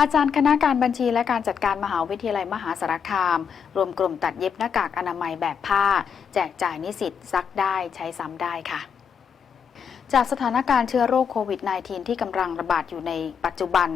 อาจารย์คณะการบัญชีและการจัดการมหาวิทยาลัยมหาสารคาม รวมกลุ่มตัดเย็บหน้ากากอนามัยแบบผ้า แจกจ่ายนิสิตซักได้ใช้ซ้ำได้ค่ะจากสถานการณ์เชื้อโรคโควิด -19 ที่กำลังระบาดอยู่ในปัจจุบัน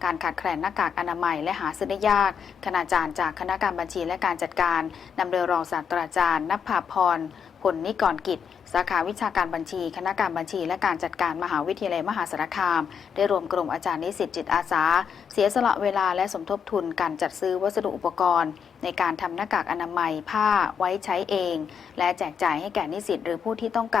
การขาดแคลนหน้ากากอนามัยและหาซื้อได้ยาก คณาจารย์จากคณะการบัญชีและการจัดการนำโดยรองศาสตราจารย์นภาพรผลนิกรกิจ สาขาวิชาการบัญชี คณะการบัญชี และการจัดการมหาวิทยาลัยมหาสารคาม ได้รวมกลุ่มอาจารย์นิสิตจิตอาสา เสียสละเวลาและสมทบทุนการจัดซื้อวัสดุอุปกรณ์ ในการทำหน้ากากอนามัยผ้าไว้ใช้เอง และแจกจ่ายให้แก่นิสิตหรือผู้ที่ต้องก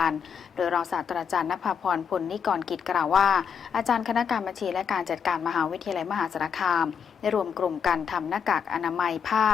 าร โดยรองศาสตราจารย์นภาพรพลนิกรกิจกล่าวว่า อาจารย์คณะการบัญชีและการจัดการมหาวิทยาลัยมหาสารคาม ได้รวมกลุ่มกันทำหน้ากากอนามัยผ้า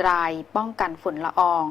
ดรายป้องกันฝุ่นละออง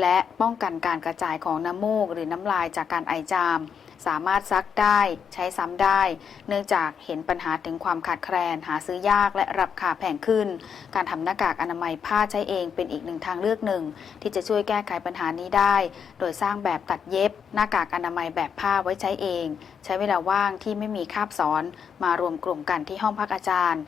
และป้องกันการกระจายของน้ำมูกหรือน้ำลายจากการไอจาม สามารถซักได้ใช้ซ้ำได้ เนื่องจากเห็นปัญหาถึงความขาดแคลน หาซื้อยากและราคาแพงขึ้น การทำหน้ากากอนามัยผ้าใช้เองเป็นอีกหนึ่งทางเลือกหนึ่ง ที่จะช่วยแก้ไขปัญหานี้ได้ โดยสร้างแบบตัดเย็บ หน้ากากอนามัยแบบผ้าไว้ใช้เอง ใช้เวลาว่างที่ไม่มีคาบสอน มารวมกลุ่มกันที่ห้องพักอาจารย์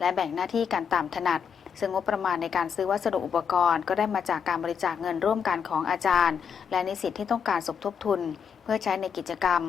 และแบ่งหน้าที่กันตามถนัด ซึ่งงบประมาณในการซื้อวัสดุอุปกรณ์ ก็ได้มาจากการบริจาคเงินร่วมกันของอาจารย์ และนิสิตที่ต้องการสมทบทุน เพื่อใช้ในกิจกรรม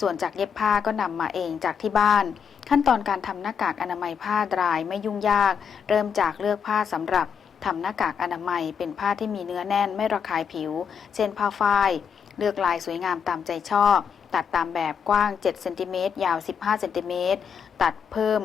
ส่วนจากเย็บผ้าก็นำมาเองจากที่บ้าน ขั้นตอนการทำหน้ากากอนามัยผ้าดรายไม่ยุ่งยาก เริ่มจากเลือกผ้าสำหรับทำหน้ากากอนามัยเป็นผ้าที่มีเนื้อแน่นไม่ระคายผิว เช่นผ้าฝ้าย เลือกลายสวยงามตามใจชอบ ตัดตามแบบกว้าง 7 เซนติเมตรยาว 15 เซนติเมตร ตัดเพิ่ม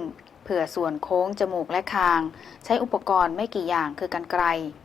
ผื่อส่วนโค้งจมูกและคาง ใช้อุปกรณ์ไม่กี่อย่างคือกันไกร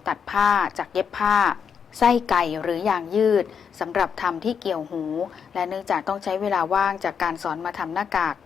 ตัดผ้าจากเย็บผ้า ไส้ไก่หรือยางยืดสำหรับทำที่เกี่ยวหู และเนื่องจากต้องใช้เวลาว่างจากการสอนมาทำหน้ากาก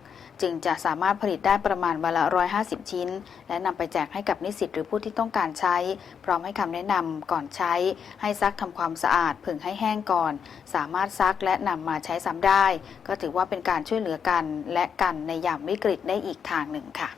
จึงจะสามารถผลิตได้ประมาณวันละ 150 ชิ้น และนำไปแจกให้กับนิสิตหรือผู้ที่ต้องการใช้ พร้อมให้คำแนะนำก่อนใช้ ให้ซักทำความสะอาดผึ่งให้แห้งก่อน สามารถซักและนำมาใช้ซ้ำได้ ก็ถือว่าเป็นการช่วยเหลือกันและกันในยามวิกฤตได้อีกทางหนึ่งค่ะ